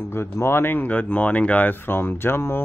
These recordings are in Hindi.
Good morning good morning guys from Jammu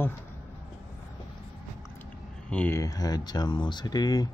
ये है जम्मू सिटी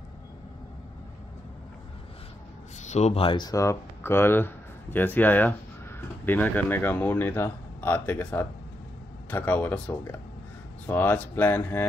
सो भाई साहब, कल जैसे आया डिनर करने का मूड नहीं था, आते के साथ थका हुआ था, सो गया। सो आज प्लान है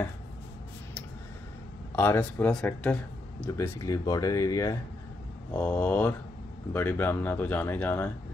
आर एस पुरा सेक्टर जो बेसिकली बॉर्डर एरिया है, और बड़ी ब्राह्मणा तो जाना ही जाना है।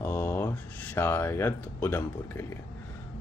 और शायद उधमपुर के लिए।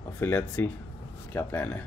और फिर लेट्स सी क्या प्लान है।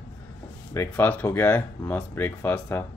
ब्रेकफास्ट हो गया है, मस्त ब्रेकफास्ट था।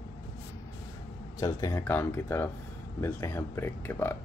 चलते हैं काम की तरफ़, मिलते हैं ब्रेक के बाद।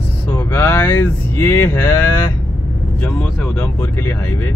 सो so गाइस ये है जम्मू से उधमपुर के लिए हाईवे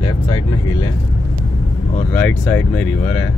लेफ़्ट साइड में हिल है और राइट साइड में रिवर है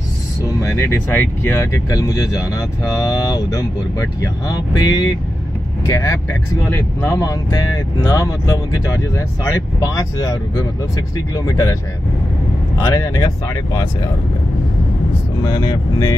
सो so, मैंने डिसाइड किया कि कल मुझे जाना था उधमपुर बट यहाँ पे कैब टैक्सी वाले इतना मांगते हैं, इतना मतलब उनके चार्जेस हैं, साढ़े पाँच हज़ार रुपये मतलब सिक्सटी किलोमीटर है शायद। आने जाने का साढ़े पाँच हज़ार रुपये तो मैंने अपने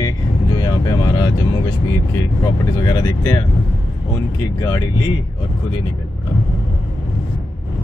जो यहाँ पे हमारा जम्मू कश्मीर के प्रॉपर्टीज़ वगैरह देखते हैं, उनकी गाड़ी ली और खुद ही निकल पड़ा।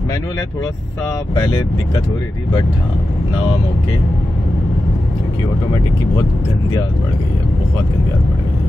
मैनुअल है, थोड़ा सा पहले दिक्कत हो रही थी बट हाँ नाउ एम ओके क्योंकि ऑटोमेटिक की बहुत गंदी आदत बढ़ गई है, बहुत गंदी आदत बढ़ गई है।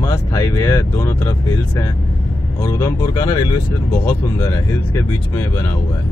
मस्त हाईवे है, दोनों तरफ़ हिल्स हैं और उधमपुर का ना रेलवे स्टेशन बहुत सुंदर है हिल्स के बीच में बना हुआ है।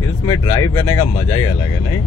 हिल्स में ड्राइव करने का मज़ा ही अलग है, नहीं?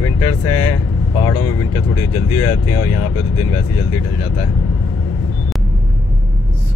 विंटर्स हैं, पहाड़ों में विंटर थोड़ी जल्दी हो जाती हैं और यहाँ पे तो दिन वैसे ही जल्दी ढल जाता है।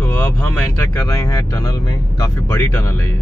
सो so, अब हम एंटर कर रहे हैं टनल में। काफ़ी बड़ी टनल है ये।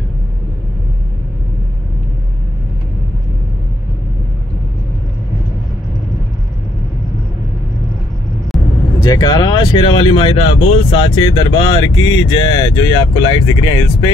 जयकारा शेरा वाली माहिदा बोल साचे दरबार की जय। जो ये आपको लाइट दिख रही है हिल्स पे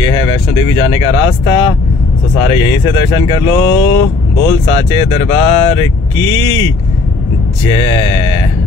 ये है वैष्णो देवी जाने का रास्ता। तो सारे यहीं से दर्शन कर लो। बोल साचे दरबार की जय।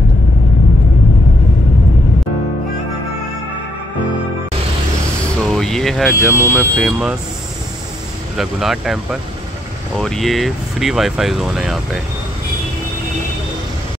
ये है जम्मू में फ़ेमस रघुनाथ टेंपल और ये फ्री वाईफाई जोन है यहाँ पे।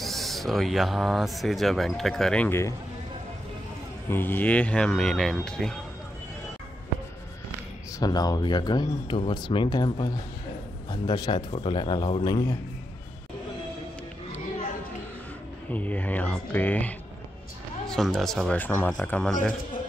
सो यहाँ से जब एंटर करेंगे, ये है main entry so now we are going towards main temple अंदर शायद फ़ोटो लेना अलाउड नहीं है। ये है यहाँ पे सुंदर सा वैष्णो माता का मंदिर।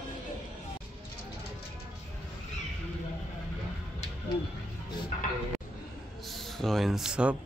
तो इन सब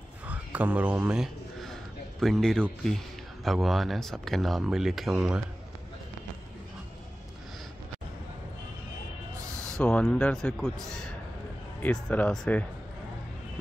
कमरों में पिंडी रूपी भगवान है, सबके नाम भी लिखे हुए हैं। सो अंदर से कुछ इस तरह से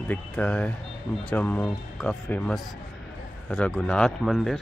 दिखता है जम्मू का फ़ेमस रघुनाथ मंदिर।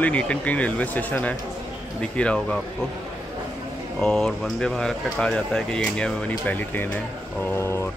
ही neat and clean railway station है। दिख ही रहा होगा आपको। और वंदे भारत का कहा जाता है कि ये इंडिया में बनी पहली ट्रेन है। और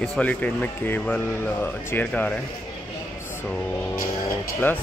इस वाली ट्रेन में केवल चेयर कार है। सो प्लस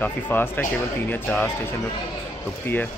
काफ़ी फास्ट है। केवल तीन या चार स्टेशन में रुकती है।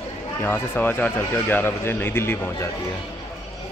यहाँ से सवा चार चलती है और ग्यारह बजे नई दिल्ली पहुँच जाती है।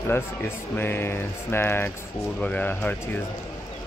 प्लस इसमें स्नैक्स फ़ूड वगैरह हर चीज़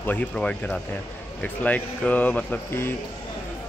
वही प्रोवाइड कराते हैं। इट्स लाइक like, uh, मतलब कि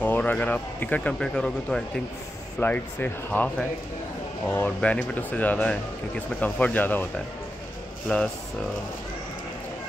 और अगर आप टिकट कंपेयर करोगे तो आई थिंक फ़्लाइट से हाफ़ है और बेनिफिट उससे ज़्यादा है क्योंकि इसमें कंफर्ट ज़्यादा होता है। प्लस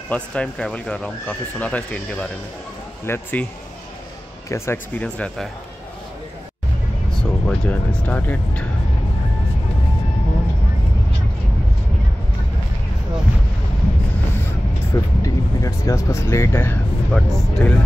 फ़र्स्ट टाइम ट्रैवल कर रहा हूँ, काफ़ी सुना था इस ट्रेन के बारे में। लेट्स सी कैसा एक्सपीरियंस रहता है। So our journey started. 15 minutes के आसपास लेट है बट स्टिल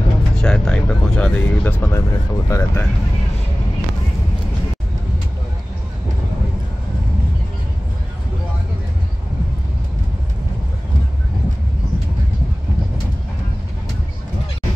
शायद टाइम पे पहुँचा देगी दस पंद्रह मिनट का होता रहता है।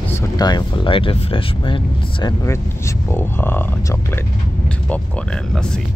So time for light refreshment sandwich poha chocolate popcorn and lassi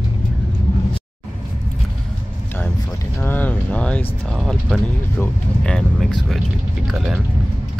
dinner rice dal paneer roti and mixed veg with pickle and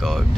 curd.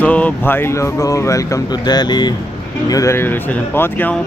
So भाई लोगों welcome to Delhi New Delhi railway station पहुँच गया हूँ।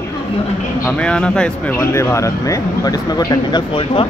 हमें आना था इसमें वंदे भारत में बट इसमें कोई टेक्निकल फॉल्ट था।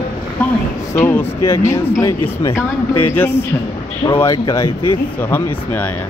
सो so, उसके अगेंस्ट में इसमें तेजस प्रोवाइड कराई थी तो हम इसमें आए हैं।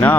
ना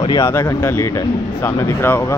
और ये आधा घंटा लेट है सामने दिख रहा होगा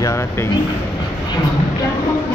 ग्यारह तेईस।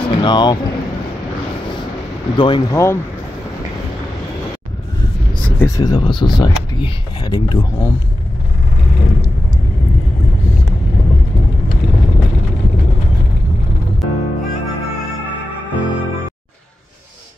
So now going home this is our society heading to home.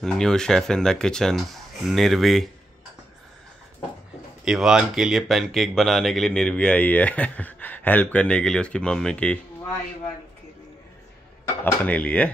New chef in the kitchen Nirvi Ivan के लिए पैनकेक बनाने के लिए निर्वी आई है हेल्प करने के लिए उसकी मम्मी की अपने लिए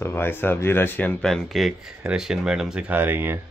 सो भाई साहब जी रशियन पैनकेक रशियन मैडम सिखा रही हैं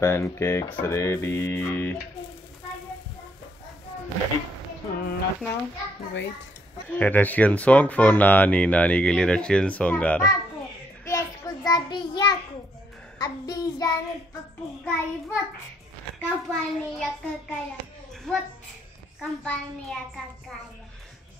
pancakes ready. Ready? enough now? Wait. A Russian song for Nani. Nani के लिए Russian song गा रहा.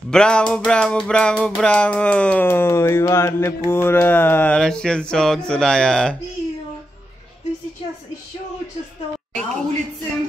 Bravo bravo bravo bravo Ivan ने पूरा रशियन सॉन्ग सुनाया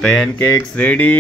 पैनकेक्स रेडी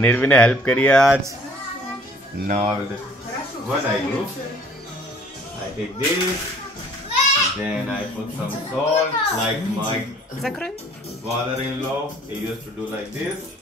निर्वी ने हेल्प करी आज No, what I do, I take this, then I put some salt, like my father-in-law, he used to do like this.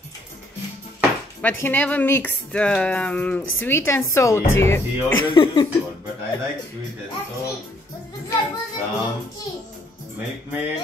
But he never mixed um, sweet and salty. Yes, he always used salt, but I like sweet and salt. And some milkmaid,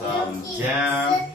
some jam.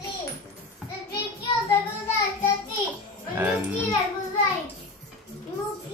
And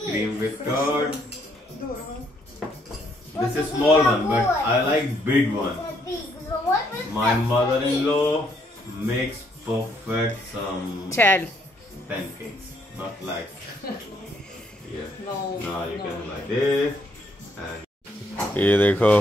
cream with curd. This is small one, but I like big one. My mother-in-law makes perfect some Tell. pancakes, not like yeah. No, now you no. can like this and ये देखो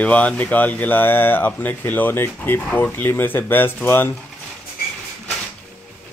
इवान निकाल के लाया है अपने खिलौने की पोटली में से बेस्ट वन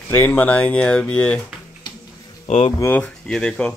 ट्रेन बनाएँगे अब ये ओ गो ये देखो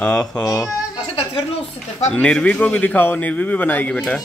आहो निर्वी को भी दिखाओ निर्वी भी बनाएगी बेटा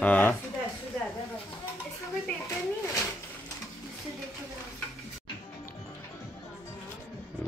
हाँ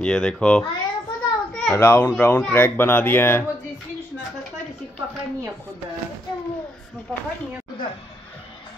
ये देखो राउंड राउंड ट्रैक बना दिए हैं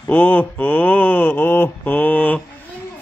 ओहो ओहो।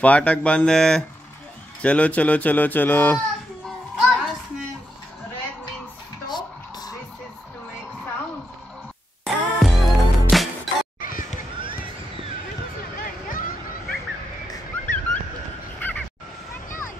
फाटक बंद है। चलो चलो चलो चलो।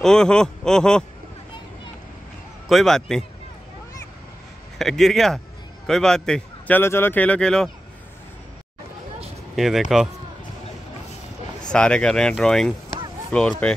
ओहो ओहो। कोई बात नहीं। गिर गया? कोई बात नहीं। चलो चलो, खेलो खेलो। ये देखो। सारे कर रहे हैं ड्राइंग फ्लोर पे।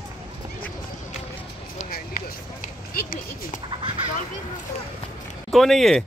कौन है ये?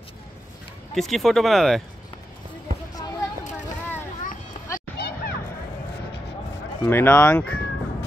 किसकी फ़ोटो बना रहा है? मीनांक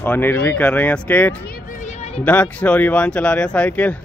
और निर्वी कर रहे हैं स्केट नक्श और ईवान चला रहे हैं साइकिल।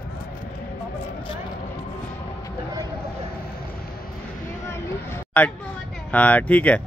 हाँ ठीक है।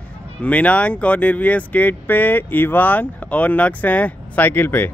मीनांक और निर्वीय स्केट पे ईवान और नक्स हैं साइकिल पे।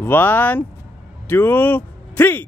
वन टू थ्री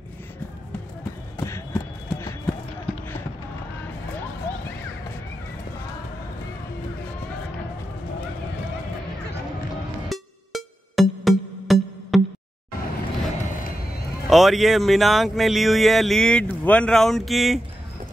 और ये मीनांक ने ली हुई है लीड वन राउंड की,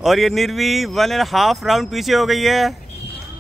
और ये Nirvi one and half round पीछे हो गई है।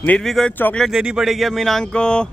निर्वी को एक चॉकलेट देनी पड़ेगी अब मीनांक को।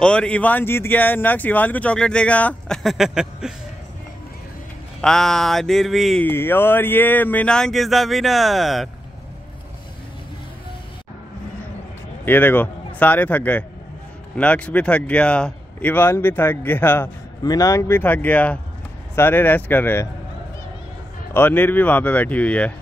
और इवान जीत गया है नक्स इवान को चॉकलेट देगा। आ, निर्वी, और ये मीनांक इज़ द विनर ये देखो, सारे थक गए। नक्श भी थक गया, इवान भी थक गया मीनांक भी थक गया, सारे रेस्ट कर रहे हैं। और निर्वी वहाँ पे बैठी हुई है।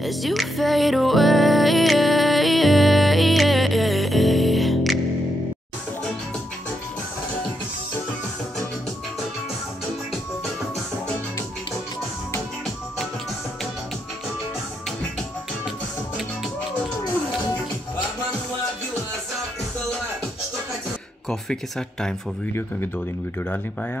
Coffee के साथ टाइम फॉर वीडियो क्योंकि दो दिन वीडियो डाल नहीं पाया।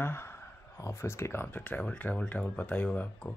ऑफ़िस के काम से ट्रैवल ट्रैवल ट्रैवल पता ही होगा आपको।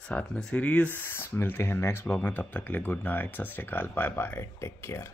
साथ में सीरीज़ मिलते हैं नेक्स्ट ब्लॉग में, तब तक के लिए गुड नाइट सत श्रीकाल बाय बाय टेक केयर